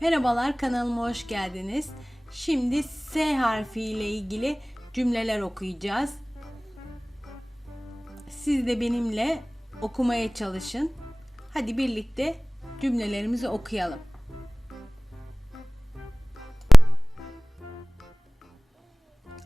Merhabalar kanalıma hoş geldiniz. Şimdi S harfi ile ilgili cümleler okuyacağız. Siz de benimle okumaya çalışın. Hadi birlikte cümlelerimizi okuyalım.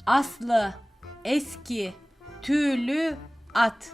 Aslı, eski, tüylü at.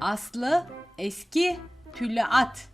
Aslı, eski, tüylü at.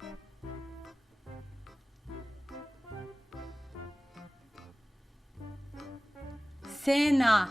Sena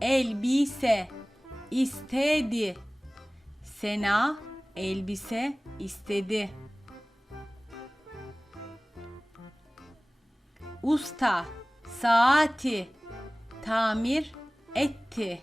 elbise istedi. Sena elbise istedi. Usta saati tamir etti.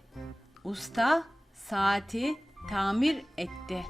Usta saati tamir etti.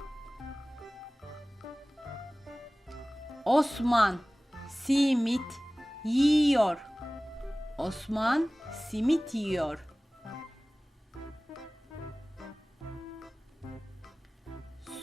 Osman simit yiyor. Osman simit yiyor.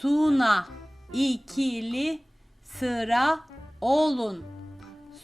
Suna ikili sıra olun.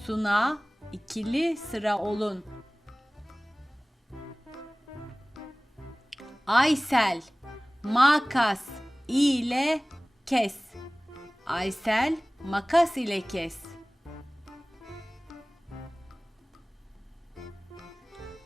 Suna ikili sıra olun. Aysel makas ile kes. Aysel makas ile kes.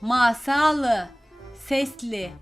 Masalı sesli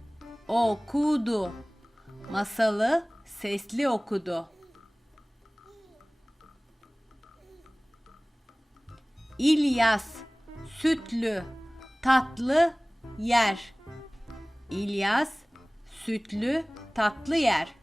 okudu. Masalı sesli okudu. İlyas sütlü tatlı yer. İlyas sütlü tatlı yer.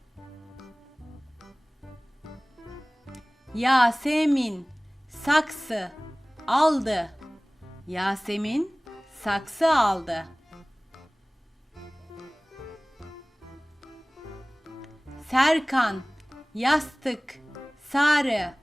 Yasemin saksı aldı. Yasemin saksı aldı. Serkan yastık sarı.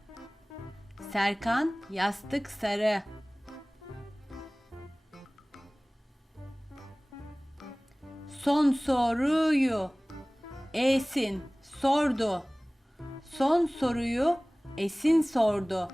Serkan yastık sarı. Son soruyu Esin sordu. Son soruyu Esin sordu.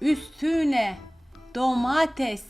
Üstüne domates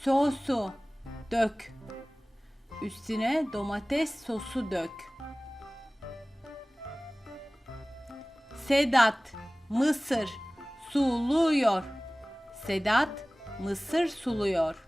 sosu dök. Üstüne domates sosu dök. Sedat mısır suluyor. Sedat mısır suluyor.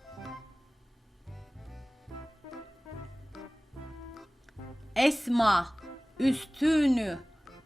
Esma üstünü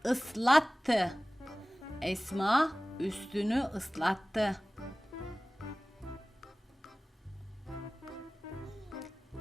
ıslattı. Esma üstünü ıslattı.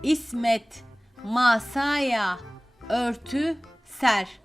İsmet masaya örtü ser.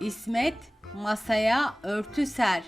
İsmet masaya örtü ser.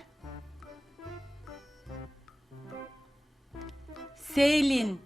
Selin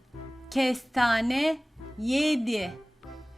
kestane yedi.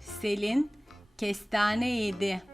Selin kestane yedi.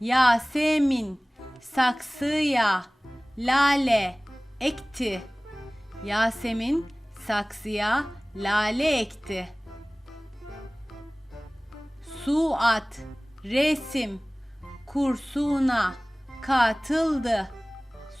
Yasemin saksıya lale ekti. Yasemin saksıya lale ekti. Suat resim kursuna katıldı.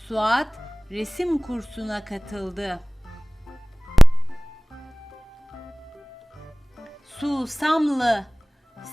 Suat resim kursuna katıldı. Susamlı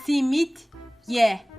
simit ye.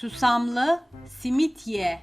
Susamlı simit ye.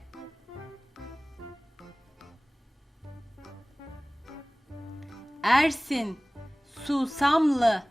Ersin susamlı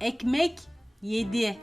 ekmek yedi.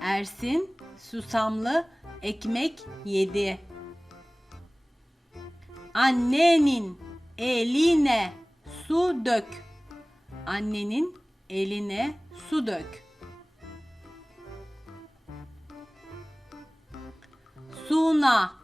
Ersin susamlı ekmek yedi. Annenin eline su dök. Annenin eline su dök. Suna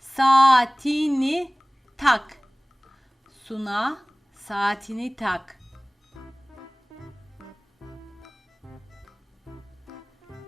saatini tak. Suna saatini tak.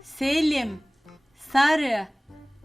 Selim sarı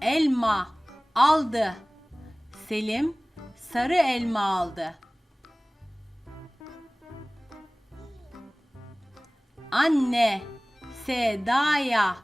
elma aldı. Selim sarı elma aldı. Anne Seda'ya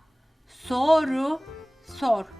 soru sor.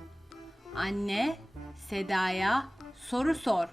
Anne Seda'ya soru sor.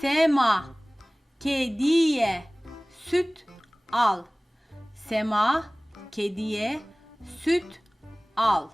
Sema kediye süt al. Sema kediye süt al.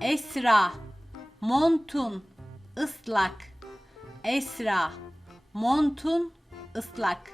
Esra montun ıslak. Esra montun ıslak.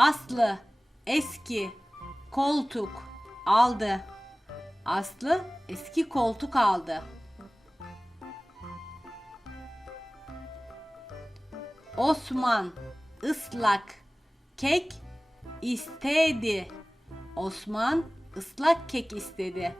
Aslı eski koltuk aldı. Aslı eski koltuk aldı. Osman ıslak kek istedi. Osman ıslak kek istedi.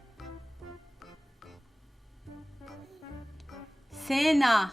Sena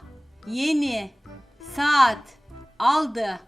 yeni saat aldı.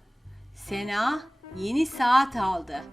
Sena yeni saat aldı.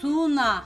Suna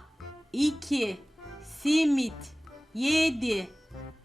iki simit yedi.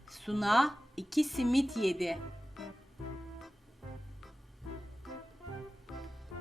Suna iki simit yedi.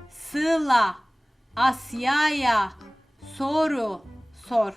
Sıla Asya'ya soru sor.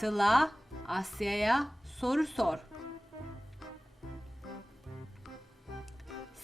Sıla Asya'ya soru sor.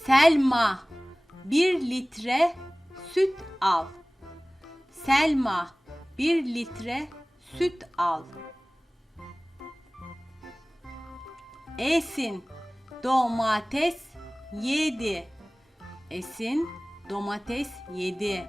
Selma bir litre süt al. Selma bir litre süt al. Esin domates yedi. Esin domates yedi.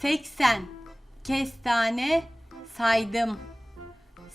Seksen kestane saydım.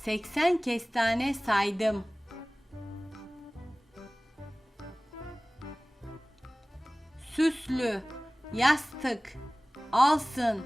Seksen kestane saydım. Süslü yastık alsın.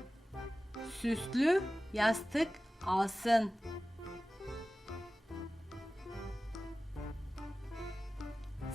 Süslü yastık alsın.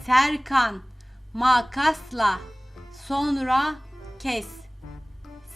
Serkan makasla sonra kes.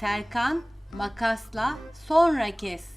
Serkan makasla sonra kes.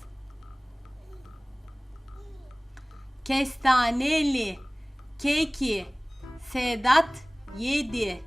Kestaneli keki Sedat yedi.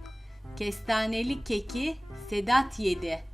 Kestaneli keki Sedat yedi.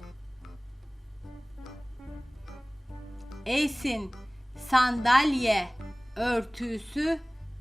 Esin sandalye örtüsü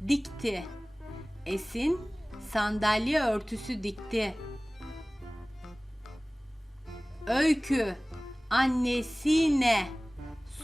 dikti. Esin sandalye örtüsü dikti. Öykü annesine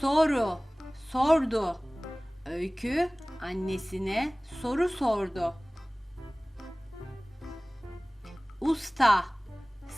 soru sordu. Öykü annesine soru sordu. Usta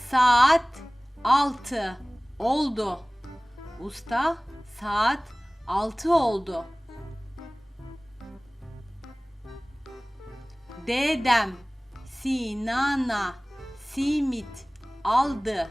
saat altı oldu. Usta saat altı oldu. Dedem Sinan'a simit aldı.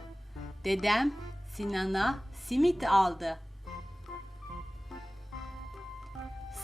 Dedem Sinan'a simit aldı.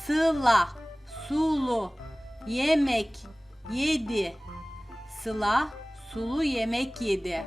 Sıla sulu yemek yedi. Sıla sulu yemek yedi.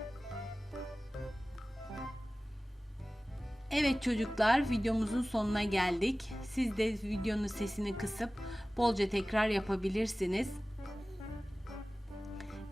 Evet çocuklar videomuzun sonuna geldik. Siz de videonun sesini kısıp bolca tekrar yapabilirsiniz.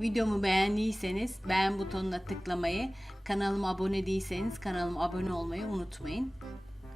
Videomu beğendiyseniz beğen butonuna tıklamayı, kanalıma abone değilseniz kanalıma abone olmayı unutmayın.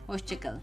Hoşçakalın.